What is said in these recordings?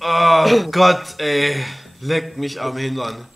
Oh Gott, ey. Leck mich am Hintern.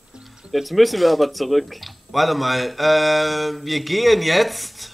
Jetzt müssen wir aber zurück. Warte mal, äh, wir gehen jetzt.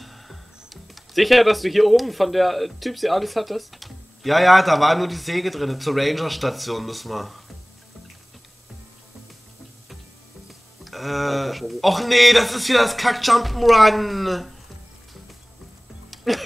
Sicher, dass du hier oben von der äh, Typ sie alles hattest? Ja, ja, da war nur die Säge drin. Zur Ranger-Station müssen wir. Äh, och nee, das ist wieder das Kack Jump'n'Run.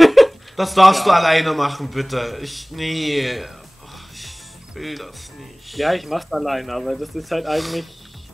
Das darfst du alleine machen, bitte. Ich, nee. Ich will das nicht. Ja, ich mach's alleine, aber das ist halt eigentlich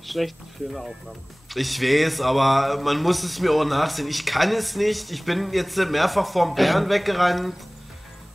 schlecht für eine Aufnahme. Ich weiß, aber man muss es mir auch nachsehen. Ich kann es nicht. Ich bin jetzt mehrfach vom Bären weggerannt.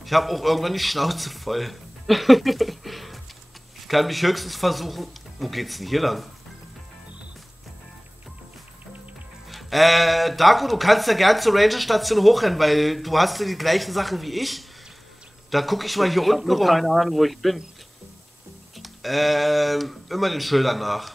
Ich habe auch irgendwann die Schnauze voll. Ich kann mich höchstens versuchen. Wo geht's denn hier lang? Äh, Darko, du kannst ja gern zur Ranger-Station hochrennen, weil du hast ja die gleichen Sachen wie ich. Da gucke ich mal hier Ich hab unten nur rum. keine Ahnung, wo ich bin. Ähm, immer den Schildern nach.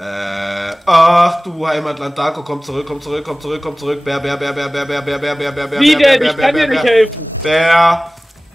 Äh, ach du Heimatland, Darko, komm zurück, komm zurück, komm zurück, komm zurück. Bär, Bär, Bär, Bär, Bär, Bär, Bär, Bär, Bär, Bär, Bär, Wie Bär, denn? Bär, Ich Bär, kann dir Bär, nicht Bär, helfen. Bär,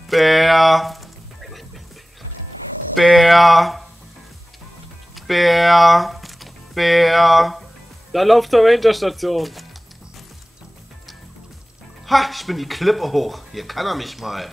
Bär, Bär, Bär, Bär. Da lauf zur Ranger-Station. Ha, ich bin die Klippe hoch. Hier kann er mich mal.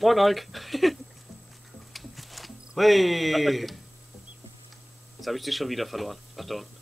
Moin, Hulk. Hey. Jetzt habe ich dich schon wieder verloren. Ach, da unten.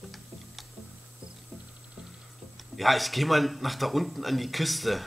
Ja, ich gehe mal nach da unten an die Küste.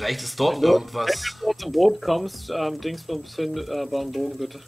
Vielleicht ist dort Wenn irgendwas. Wenn du zum Boot kommst, ähm, Dingsbums, find, äh, einen Bogen bitte.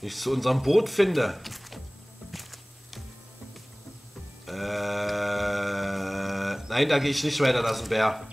ich zu unserem Boot finde. Äh, nein, da gehe ich nicht weiter, das ist ein Bär.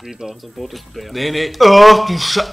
Wie bei unserem Boot ist ein Bär. Nee, nee. Oh, du Sche...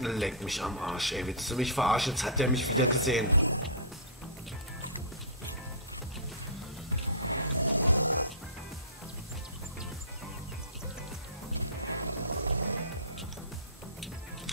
Leck mich am Arsch, ey. Willst du mich verarschen? Jetzt hat der mich wieder gesehen.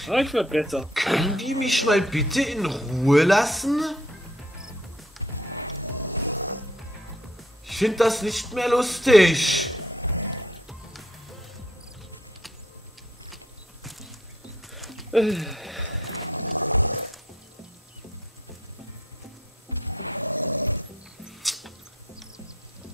Ah, ich werd besser. Können die mich mal bitte in Ruhe lassen? Ich finde das nicht mehr lustig.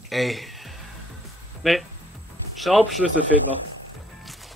Ey, Nee. Schraubschlüssel fehlt noch.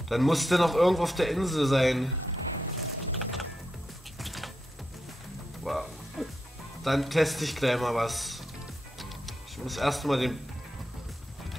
dann muss der noch irgendwo auf der Insel sein. Dann teste ich gleich mal was. Ich muss erstmal den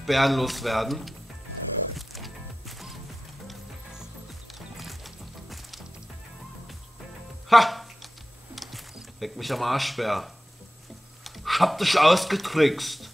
Bären loswerden. Ha! Leck mich am Arsch, Bär. Ich hab dich ausgetrickst.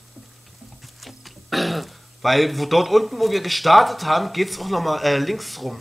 Weil wo dort unten, wo wir gestartet haben, geht's auch nochmal äh, links rum.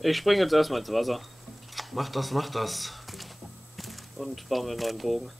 Ich springe jetzt erstmal ins Wasser Mach das, mach das. Und baue mir einen neuen Bogen.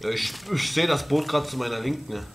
Ja, ich ich sehe das Boot gerade zu meiner Linken. ne?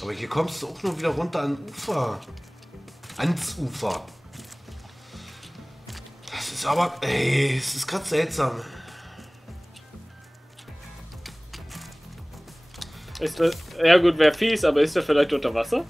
Aber hier kommst du auch nur wieder runter an Ufer. Ans Ufer. Das ist aber... Ey, es ist gerade seltsam. Ist der, ja gut, wäre fies, aber ist er vielleicht unter Wasser?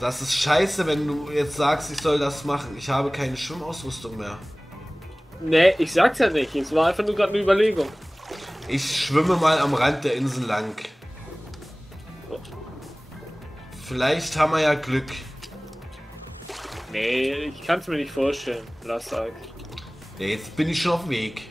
Das ist scheiße, wenn du jetzt sagst, ich soll das machen. Ich habe keine Schwimmausrüstung mehr. Nee, ich sag's ja nicht. Es war einfach nur gerade eine Überlegung. Ich schwimme mal am Rand der Insel lang. Vielleicht haben wir ja Glück. Nee, ich kann's mir nicht vorstellen. Lass halt. Ja, jetzt bin ich schon auf dem Weg.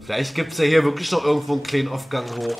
Vielleicht gibt es ja hier wirklich noch irgendwo einen kleinen Aufgang hoch.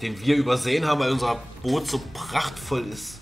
Den wir übersehen haben, weil unser Boot so prachtvoll ist.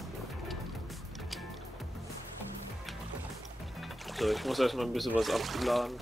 So, ich muss erstmal ein bisschen was abladen.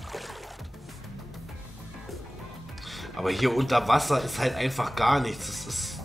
Aber hier unter Wasser ist halt einfach gar nichts. Es ist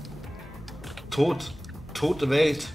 tot. tote Welt.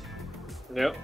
Ja.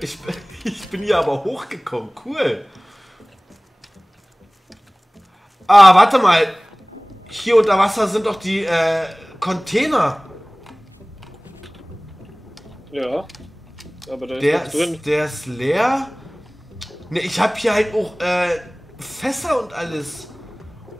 Ich, bin- ich bin hier aber hochgekommen. Cool. Ah, warte mal. Hier unter Wasser sind doch die äh, Container. Ja. Aber da ist Der drin. der ist leer. Ne, ich habe hier halt auch äh, Fässer und alles.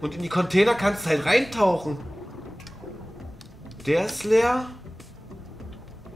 Und in die Container kannst du halt reintauchen. Der ist leer.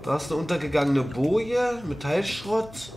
Da ist eine untergegangene Boje, Metallschrott.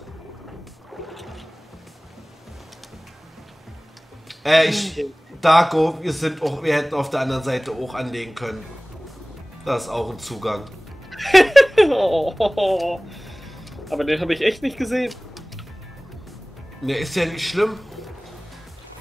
Äh, ich, Darko, wir sind auch, wir hätten auf der anderen Seite auch anlegen können. Da ist auch ein Zugang. Oh. Aber den habe ich echt nicht gesehen. Ne, ist ja nicht schlimm.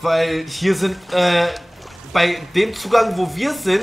Weil hier sind, äh, bei dem Zugang, wo wir sind,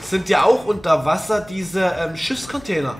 sind ja auch unter Wasser diese ähm, Schiffscontainer.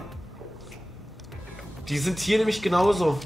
Die sind hier nämlich genauso.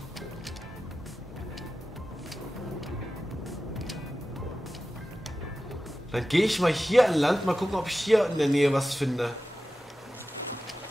Dann gehe ich mal hier an Land, mal gucken, ob ich hier in der Nähe was finde.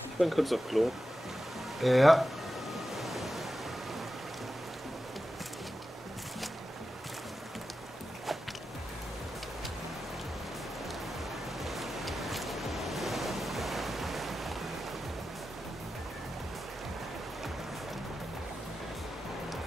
Ich bin kurz auf Klo. Ja.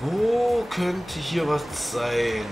Wo könnte hier was sein?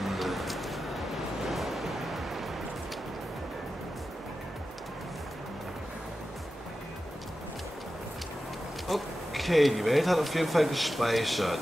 Okay, die Welt hat auf jeden Fall gespeichert.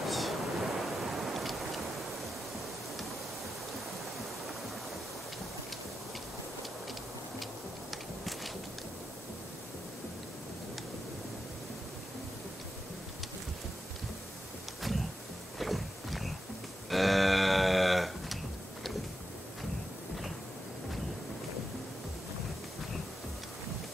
Äh.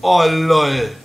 Oh lol.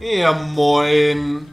Ja moin.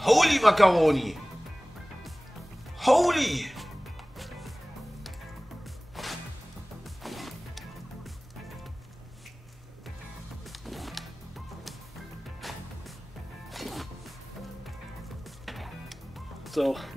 Holy Macaroni. Holy.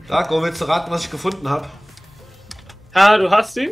Darko, willst du raten, was ich gefunden habe? Ha, du hast ihn?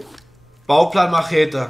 Bauplan Machete.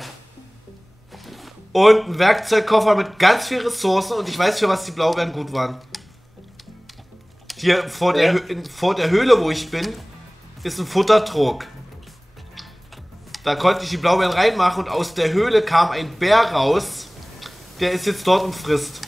Und ein Werkzeugkoffer mit ganz viel Ressourcen und ich weiß für was die Blaubeeren gut waren. Hier vor der, Ja. In, vor der Höhle, wo ich bin, ist ein Futtertrog. Da konnte ich die Blaubeeren reinmachen und aus der Höhle kam ein Bär raus. Der ist jetzt dort und frisst.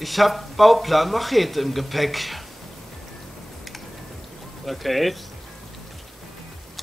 Ich habe Bauplan Machete im Gepäck. Okay.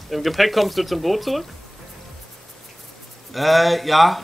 Im Gepäck kommst du zum Boot zurück? Äh, ja.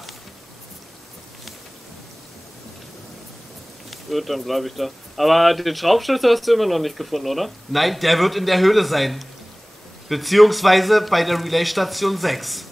Gut, dann bleibe ich da. Aber den Schraubschlüssel hast du immer noch nicht gefunden, oder? Nein, der wird in der Höhle sein. Beziehungsweise bei der Relaisstation 6.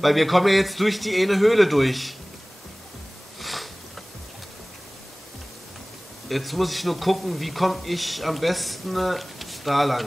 Weil wir kommen ja jetzt durch die eine Höhle durch. Jetzt muss ich nur gucken, wie komme ich am besten da lang.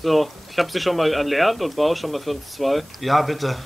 So, ich habe sie schon mal erlernt und baue schon mal für uns zwei. Ja, bitte.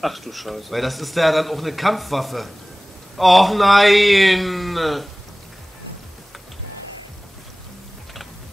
Ach du Scheiße. Weil das ist ja dann auch eine Kampfwaffe. Och nein!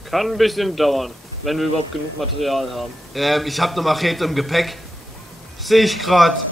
Kann ein bisschen dauern, wenn wir überhaupt genug Material haben. Ähm, ich habe eine Machete im Gepäck. Sehe ich grad.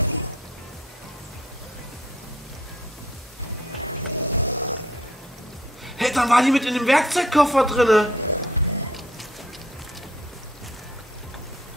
Dann war die mit in dem Werkzeugkoffer drinne.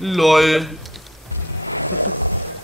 Lol.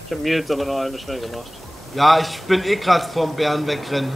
Ich habe mir jetzt aber noch eine schnell gemacht. Ja, ich bin eh gerade vorm Bären wegrennen.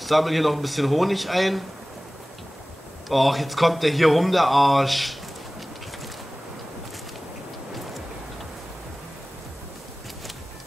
Ich sammle hier noch ein bisschen Honig ein. Och, jetzt kommt der hier rum, der Arsch.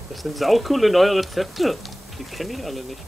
Das sind saucoole neue Rezepte. Die kenne ich alle nicht.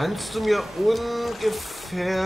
Kannst du mir ungefähr.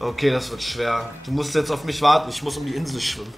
Okay, das wird schwer. Du musst jetzt auf mich warten. Ich muss um die Insel schwimmen.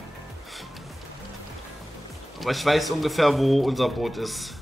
Aber ich weiß ungefähr, wo unser Boot ist.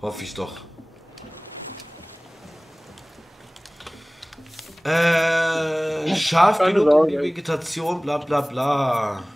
Hoffe ich doch. Äh, scharf genug um die. Vegetation, bla bla bla.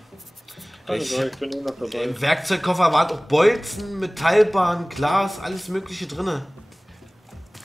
Keine Ich- bin immer noch dabei. Im Werkzeugkoffer waren auch Bolzen, Metallbahn, Glas, alles mögliche drinne.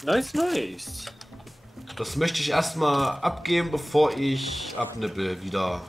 Nice, nice. Das möchte ich erstmal abgeben, bevor ich abnippel wieder.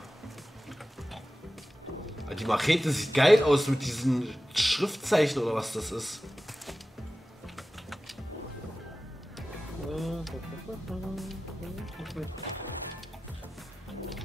Die Machete sieht geil aus mit diesen Schriftzeichen oder was das ist.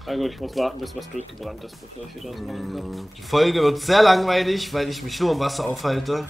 Na gut, ich muss warten, bis was durchgebrannt ist, bevor ich wieder was machen kann. Die Folge wird sehr langweilig, weil ich mich nur im Wasser aufhalte.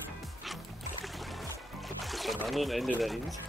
Bis am anderen Ende der Insel.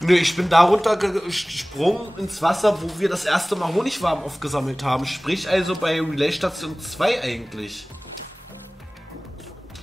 Nö, ich bin da runtergesprungen ins Wasser, wo wir das erste Mal Honigwaben aufgesammelt haben. Sprich also bei Relay Station 2 eigentlich.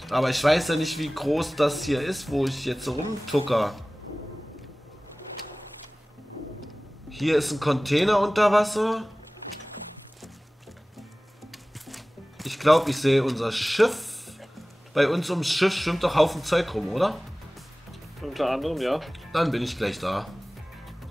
Aber ich weiß ja nicht, wie groß das hier ist, wo ich jetzt rumtucker. Hier ist ein Container unter Wasser. Glaube, ich sehe unser Schiff. Bei uns ums Schiff schwimmt doch Haufen Zeug rum, oder? Unter anderem, ja. Dann bin ich gleich da.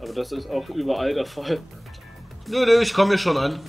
Aber das ist auch überall der Fall. Nö, nö, ich komme hier schon an.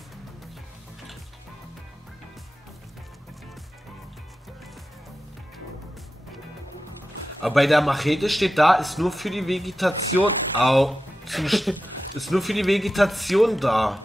Aber bei der Machete steht da, ist nur für die Vegetation. Au. Ist nur für die Vegetation da.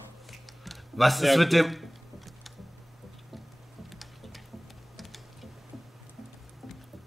Was ist Ja, mit dem.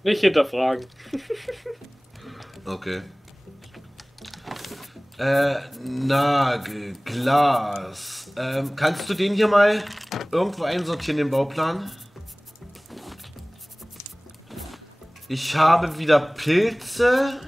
Nicht hinterfragen. Okay. Äh, Nagel, Glas. Ähm, kannst du den hier mal irgendwo einsortieren, den Bauplan? Ich habe wieder Pilze.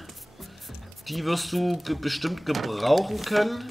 Die wirst du ge bestimmt gebrauchen können.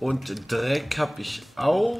Und Dreck habe ich auch.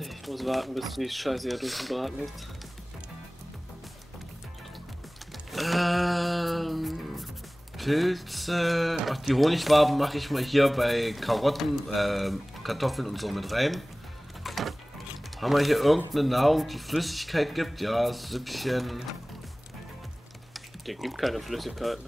Ich muss warten, bis die Scheiße hier durchgebraten ist. Ähm, Pilze. Ach, die Honigwaben mache ich mal hier bei Karotten, ähm, Kartoffeln und so mit rein. Haben wir hier irgendeine Nahrung, die Flüssigkeit gibt? Ja, Süppchen, Der gibt keine Flüssigkeiten.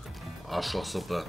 Arschlochsuppe.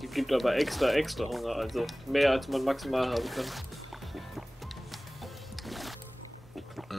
Die gibt aber extra, extra Hunger, also mehr als man maximal haben kann.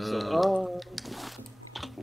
So, Äh, ah.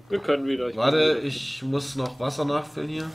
Wir können wieder. Ich warte, wieder. ich muss noch Wasser nachfüllen hier.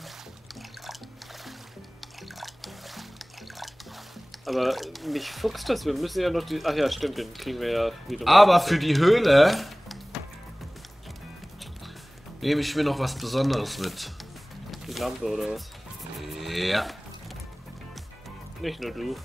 Aber mich fuchst das, wir müssen ja noch die. Ach ja, stimmt, den kriegen wir ja wieder. Aber für die Höhle nehme ich mir noch was Besonderes mit. Die Lampe oder was? Ja, Nicht nur du.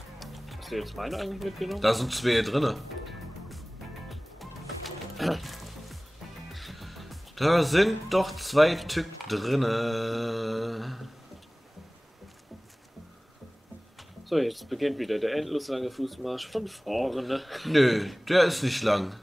Hast du jetzt meine eigentlich mitgenommen? da sind zwei drinne. Da sind doch zwei Stück drinne. So, jetzt beginnt wieder der endlos lange Fußmarsch von vorne. Nö, der ist nicht lang.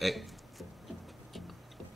Ey,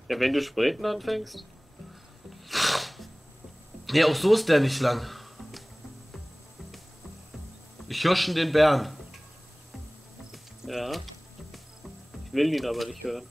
Ja, wenn du Sprinten anfängst. nee, auch so ist der nicht lang. Ich höre schon den Bären. Ja. Ich will ihn aber nicht hören.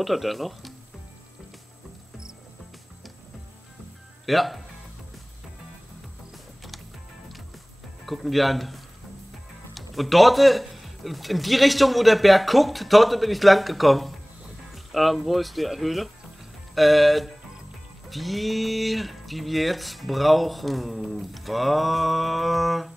Futtert er noch? Ja. Gucken die an. Und dort, in die Richtung, wo der Bär guckt, dort bin ich lang gekommen. Ähm, wo ist die Höhle? Äh, die, die wir jetzt brauchen, war...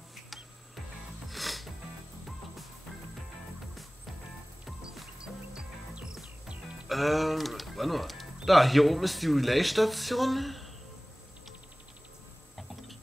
Ähm, warte mal. Da, hier oben ist die Relaystation.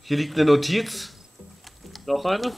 Hier liegt eine Notiz. Noch eine?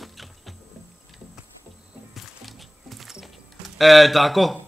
Äh, Darko.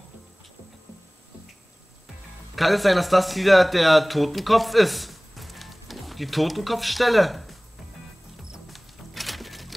Kann es sein, dass das wieder der Totenkopf ist? Die Totenkopfstelle.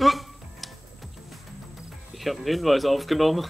Äh, habe einen Hinweis aufgenommen.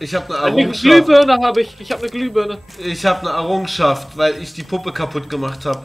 Ich habe eine Eine Errungenschaft. Glühbirne habe ich. Ich habe eine Glühbirne. Ich habe eine Errungenschaft, weil ich die Puppe kaputt gemacht habe.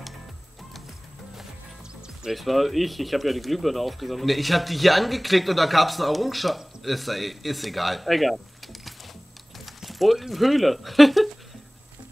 Es war ich. Ich habe ja die Glühbirne aufgesammelt. Ne, ich habe die hier angeklickt und da gab es eine Errungenschaft. Ist, ist egal. Egal. Wo? Höhle.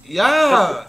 Ja,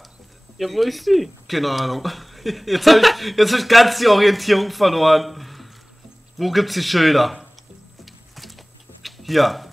ja, wo ist die? keine Ahnung. Jetzt habe ich, jetzt hab ich ganz die Orientierung verloren. Wo gibt's die Schilder? Hier.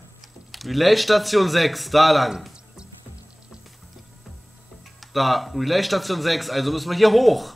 Relay Station 6, da lang. Da, Relay Station 6, also müssen wir hier hoch.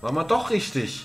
Machen wir doch richtig.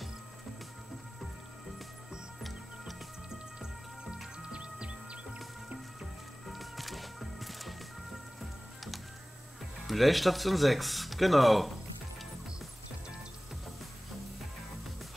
Relay Station 6, genau.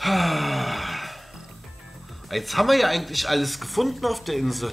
Jetzt haben wir ja eigentlich alles gefunden auf der Insel.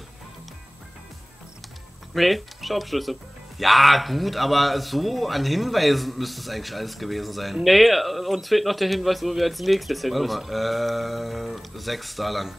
Nee, Schaubschüsse. Ja, gut, aber so an Hinweisen müsste es eigentlich alles gewesen sein. Nee, äh, uns fehlt noch der Hinweis, wo wir als nächstes hin Warte müssen. mal, äh, sechs da lang.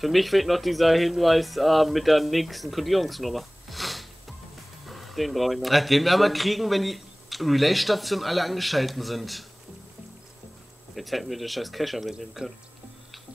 Für mich fehlt noch dieser Hinweis äh, mit der nächsten Kodierungsnummer. Den brauche ich noch. Na, den werden wir kriegen, wenn die Relay-Stationen alle angeschalten sind. Jetzt hätten wir den scheiß Kescher mitnehmen können.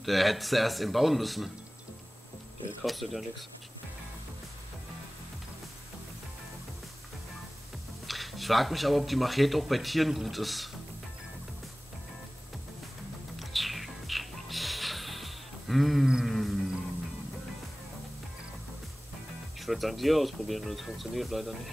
Der hätte erst eben bauen müssen. Der kostet ja nichts. Frage mich aber, ob die Machete auch bei Tieren gut ist. Ich würde es an dir ausprobieren, es funktioniert leider nicht.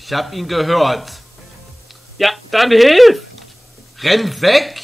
Ich habe ihn gehört. Ja, dann hilf! Renn weg!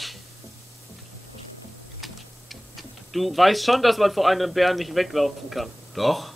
Du weißt schon, dass man vor einem Bären nicht weglaufen kann. Doch.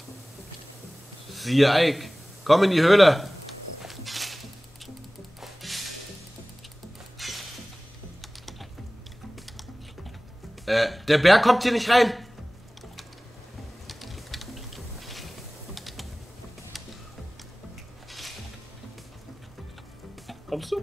Siehe Ike. Komm in die Höhle. Äh, der Bär kommt hier nicht rein. Kommst du?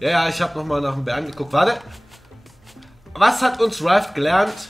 Ja, ja, ich habe nochmal nach dem Bären geguckt. Warte. Was hat uns Ralph gelernt?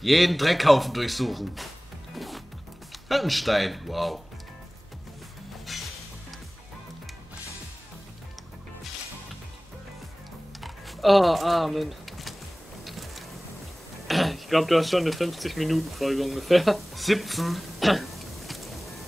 Jeden Dreckhaufen durchsuchen. Hat einen Stein. Wow. Oh, Amen. Ich glaube, du hast schon eine 50-Minuten-Folge ungefähr. 17.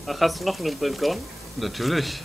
Ach, hast du noch einen Balkon? Natürlich.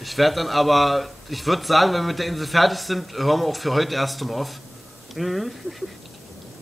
Ich werde dann aber, ich würde sagen, wenn wir mit der Insel fertig sind, hören wir auch für heute erst mal auf.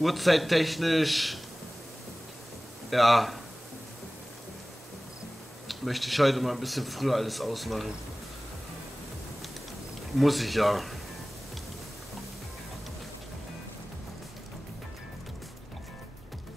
Uhrzeittechnisch, ja, möchte ich heute mal ein bisschen früher alles ausmachen. Muss ich ja.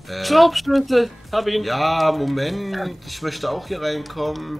Äh, Schraubschlüssel! Hab ihn. ja, Moment, ich möchte auch hier reinkommen.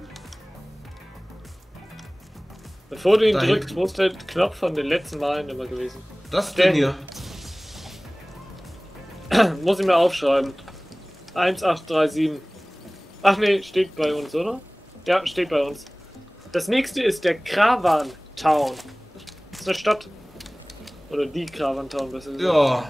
Bevor du ihn Da drückst, hinten. muss der Knopf von den letzten Malen immer gewesen. Das Der Ding hier. Muss ich mir aufschreiben. 1837. Ach nee, steht bei uns, oder? Ja, steht bei uns. Das nächste ist der Kravan Town. Das ist eine Stadt. Oder die Kravan Town, besser gesagt. Ja,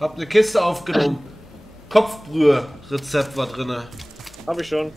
hab eine Kiste aufgenommen. Kopfbrühe-Rezept war drinne. Hab ich schon.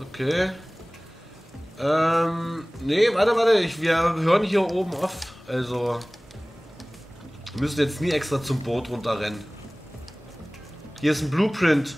Okay. Ähm, nee, warte, warte, ich, wir hören hier oben auf. Also, wir müssen jetzt nie extra zum Boot runterrennen. Hier ist ein Blueprint.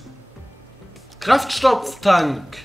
Kraftstofftank.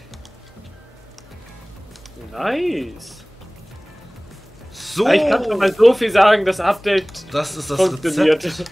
Nice. So, Aber Ich kann schon mal so viel sagen, das Update das ist das funktioniert. Rezept.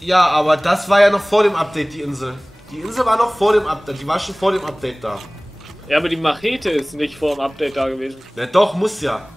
Ja, aber das war ja noch vor dem Update, die Insel. Die Insel war noch vor dem Update, die war schon vor dem Update da. Ja, aber die Machete ist nicht vor dem Update da gewesen. Na doch, muss ja.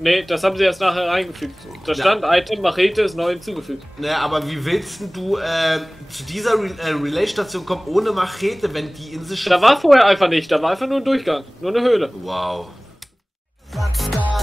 Nee, das haben sie erst nachher eingefügt. Da stand ja. Item Machete ist neu hinzugefügt. Naja, aber wie willst du äh, zu dieser Re äh, Relay-Station kommen ohne Machete, wenn die Insel schon... Da war vorher einfach nicht, da war einfach nur ein Durchgang, nur eine Höhle. Wow. Rockstar,